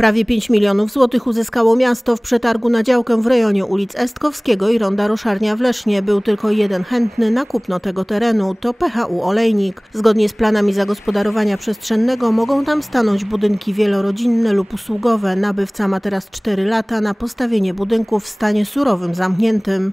Prawie 5 milionów złotych uzyskało miasto w przetargu na działkę w rejonie ulic Estkowskiego i Ronda Roszarnia w Lesznie. Był tylko jeden chętny na kupno tego terenu, to PHU Olejnik. Zgodnie z planami zagospodarowania przestrzennego mogą tam stanąć budynki wielorodzinne lub usługowe. Nabywca ma teraz 4 lata na postawienie budynków w stanie surowym zamkniętym.